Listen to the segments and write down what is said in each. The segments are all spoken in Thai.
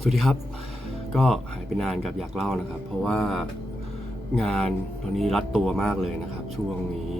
สวัสดีครับ ก็หายไปนานกับอยากเล่านะครับ เพราะว่างานตอนนี้รัดตัวมากเลยนะครับ ช่วงนี้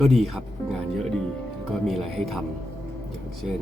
ก็ดีครับงานเยอะดีก็มีอะไรให้ทำอย่างเช่น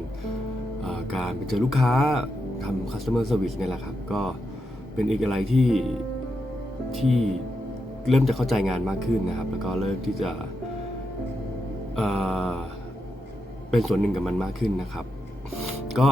การไปเจอลูกค้าทำ customer service เนี่ยแหละครับ ก็เป็นอีกอะไรที่ที่เริ่มจะเข้าใจงานมากขึ้นนะครับ แล้วก็เริ่มที่จะเเป็นส่วนหนึ่งกับมันมากขึ้นนะครับ ก็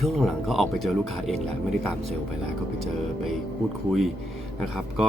ช่วงหลังๆก็ออกไปเจอลูกค้าเองแล้วไม่ได้ตามเซลล์ไปแล้วก็ไปเจอไปพูดคุยนะครับ ก็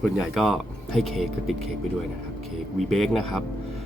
ส่วนใหญ่ก็ให้เค้กก็ติดเค้กไปด้วยนะครับเค้กวีเบกนะครับ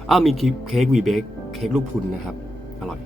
อ้าวมีเค้กวีเบกเค้กลูกพุนนะครับ อร่อย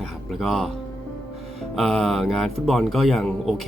นะครับแล้วก็งานฟุตบอลก็ยังโอเค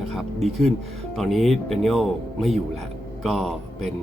นะครับ ดีขึ้นตอนนี้เดนิเอลไม่อยู่แล้ว ก็เป็น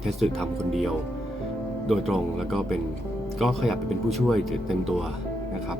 เทสสึทำคนเดียว โดยตรงแล้วก็เป็นก็ขยับไปเป็นผู้ช่วยเต็มตัวนะครับ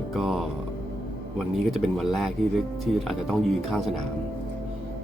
แล้วก็วันนี้ก็จะเป็นวันแรกที่ที่อาจจะต้องยืนข้างสนาม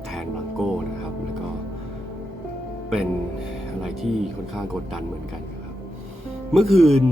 แทนบลังโก้นะครับ แล้วก็เป็นอะไรที่ค่อนข้างกดดันเหมือนกันครับ เมื่อคืน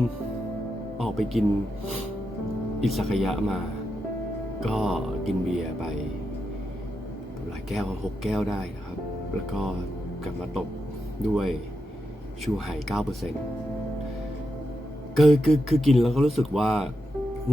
ออกไปกินอิสากยะมา ก็กินเบียร์ไปหลายแก้วหกแก้วได้นะครับ แล้วก็กลับมาตบด้วยชูไห่เก้าเปอร์เซ็นต์คือคือคือกินแล้วก็รู้สึกว่า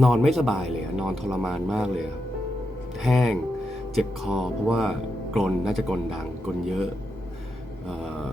นอนไม่สบายเลยนอนทรมานมากเลยแห้งเจ็บคอ เพราะว่ากรนน่าจะกรนดังกรนเยอะออ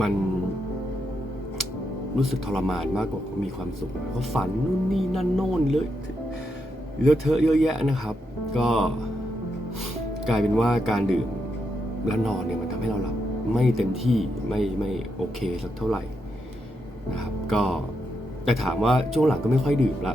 มันรู้สึกทรมานมากกว่ามีความสุขเพราะฝันนู่นนี่นั่นโน่นเลยเลอะเทอะเยอะแยะนะครับ ก็กลายเป็นว่าการดื่มแล้วนอนเนี่ยมันทำให้เราหลับไม่เต็มที่ไม่ไม่โอเคสักเท่าไหร่นะครับ ก็แต่ถามว่าช่วงหลังก็ไม่ค่อยดื่มละ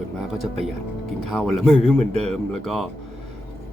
ส่วนมากก็จะประหยัดกินข้าววันละมื้อเหมือนเดิม แล้วก็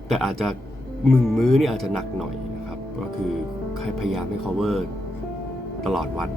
แต่อาจจะมึงมื้อนี่อาจจะหนักหน่อยนะครับ ก็คือพยายามให้ cover ตลอดวัน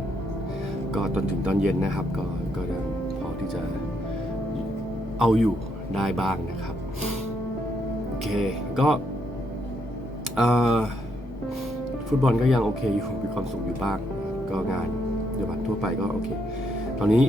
ก็จนถึงตอนเย็นนะครับ ก็ก็ยังพอที่จะเอาอยู่ได้บ้างนะครับโอเคก็ฟุตบอลก็ยังโอเคอยู่มีความสุขอยู่บ้าง ก็งานเดือนทั่วไปก็โอเค ตอนนี้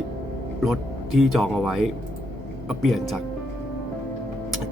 รถที่จองเอาไว้ เปลี่ยนจาก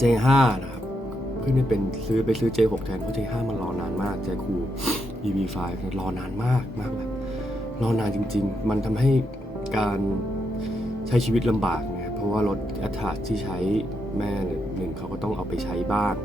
J5 นะครับ ขึ้นไปเป็นซื้อไปซื้อ J6 แทน เพราะ J5 มันรอนานมาก J คู EV5 รอนานมากมากแบบรอนานจริง ๆ มันทำให้การใช้ชีวิตลำบากนะครับเพราะว่ารถอัตราที่ใช้แม่หนึ่งเขาก็ต้องเอาไปใช้บ้าง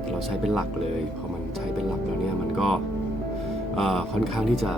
แต่เราใช้เป็นหลักเลยพอมันใช้เป็นหลักแล้วเนี่ยมันก็ค่อนข้างที่จะ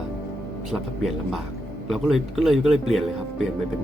สลับเปลี่ยนลำบาก เราก็เลยก็เลยก็เลยเปลี่ยนเลยครับ เปลี่ยนไปเป็น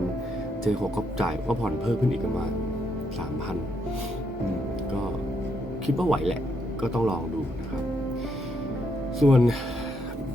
J6 ก็จ่ายก็ผ่อนเพิ่มขึ้นอีกประมาณสามพันก็คิดว่าไหวแหละ ก็ต้องลองดูนะครับ ส่วน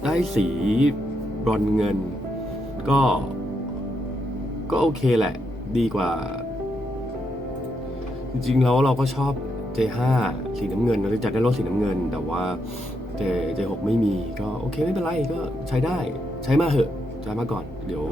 ได้สีบรอนเงิน ก็ ก็โอเคแหละ ดีกว่า จริงๆแล้วเราก็ชอบ J5 สีน้ำเงินเราจะจัดได้รถสีน้ำเงิน แต่ว่า J J6 ไม่มีก็โอเคไม่เป็นไรก็ใช้ได้ ใช้มาเหอะ ใช้มาก่อน เดี๋ยว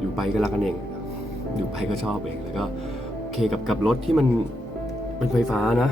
อยู่ไปก็รักกันเอง อยู่ไปก็ชอบเอง แล้วก็โอเคกับกับรถที่มันเป็นไฟฟ้านะ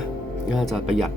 น่าจะประหยัด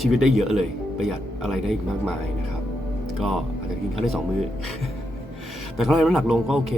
ชีวิตได้เยอะเลย ประหยัดอะไรได้อีกมากมายนะครับ ก็อาจจะกินข้าวได้สองมือแต่ถ้าเรน้ำหนักลงก็โอเค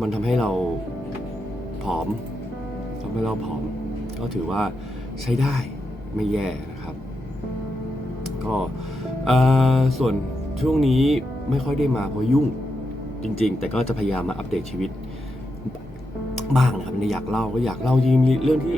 มันทำให้เราผอมทำให้เราผอม ก็ถือว่าใช้ได้ไม่แย่นะครับ ก็ส่วนช่วงนี้ไม่ค่อยได้มาเพราะยุ่งจริง ๆ แต่ก็จะพยายามมาอัปเดตชีวิต บ้างนะครับในอยากเล่าก็อยากเล่าจริงมีเรื่องที่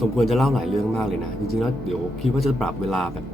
สมควรจะเล่าหลายเรื่องมากเลยนะ จริงๆแล้วเดี๋ยวคิดว่าจะปรับเวลาแบบ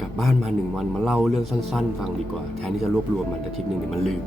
กลับบ้านมาหนึ่งวันมาเล่าเรื่องสั้น ๆ ฟังดีกว่า แทนที่จะรวบรวมมันอาทิตย์หนึ่งเดี๋ยมันลืม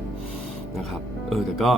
นะครับ เออแต่ก็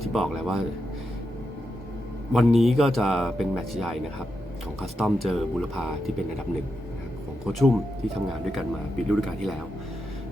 ที่บอกแหละว่า วันนี้ก็จะเป็นแมตช์ใหญ่นะครับ ของคัสตอมเจอบุรพาที่เป็นอันดับหนึ่งของโคชุ่มที่ทำงานด้วยกันมาปิดฤดูกาลที่แล้ว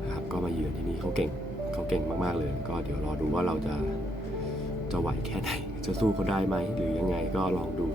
นะครับก็มาเยือนที่นี่เขาเก่งเขาเก่งมากๆเลย ก็เดี๋ยวรอดูว่าเราจะ จะไหวแค่ไหน จะสู้เขาได้ไหมหรือยังไงก็ลองดู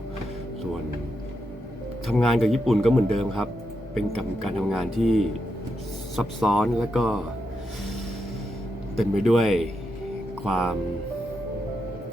ส่วนทำงานกับญี่ปุ่นก็เหมือนเดิมครับ เป็นกับการทำงานที่ซับซ้อนแล้วก็เต็มไปด้วยความ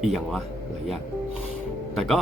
อีหยังวะหลายอย่างแต่ก็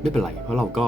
ไม่เป็นไร เพราะเราก็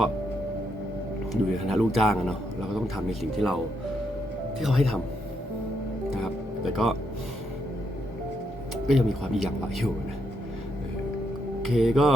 อยู่ในฐานะลูกจ้างอะเนาะเราก็ต้องทำในสิ่งที่เราที่เขาให้ทำนะครับ แต่ก็ ก็ยังมีความอีหยังวะอยู่นะ เคก็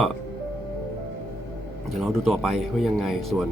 เดี๋ยวเราดูต่อไปว่ายังไงส่วน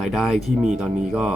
รายได้ที่มีตอนนี้ก็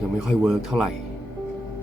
ยังไม่ค่อยเวิร์กเท่าไหร่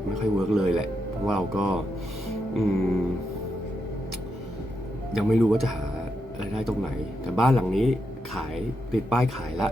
ไม่ค่อยเวิร์กเลยแหละ เพราะว่าเราก็อืมยังไม่รู้ว่าจะหารายได้ตรงไหน แต่บ้านหลังนี้ขายติดป้ายขายละ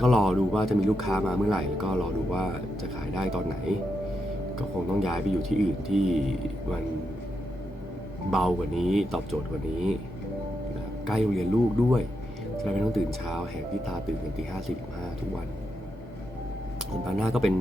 ก็รอดูว่าจะมีลูกค้ามาเมื่อไหร่ แล้วก็รอดูว่าจะขายได้ตอนไหน ก็คงต้องย้ายไปอยู่ที่อื่นที่มันเบากว่านี้ ตอบโจทย์กว่านี้ ใกล้โรงเรียนลูกด้วยจะได้ไม่ต้องตื่นเช้าแหกที่ตาตื่นกันตีห้าสิบห้าทุกวันส่วนปาน่าก็เป็น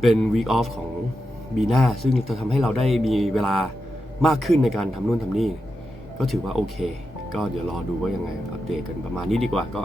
เป็นวีคออฟของบีน่าซึ่งจะทำให้เราได้มีเวลามากขึ้นในการทำนู่นทำนี่ ก็ถือว่าโอเค ก็เดี๋ยวรอดูว่ายังไงอัปเดตกันประมาณนี้ดีกว่าก็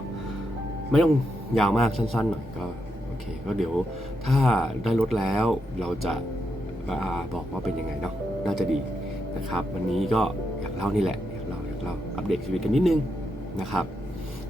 ไม่ต้องยาวมากสั้นๆหน่อยก็โอเค ก็เดี๋ยวถ้าได้รถแล้วเราจะมาบอกว่าเป็นยังไงเนาะน่าจะดีนะครับ วันนี้ก็อยากเล่านี่แหละ เล่าอยากเล่าอัปเดตชีวิตกันนิดนึงนะครับ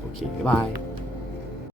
โอเค บ๊ายบาย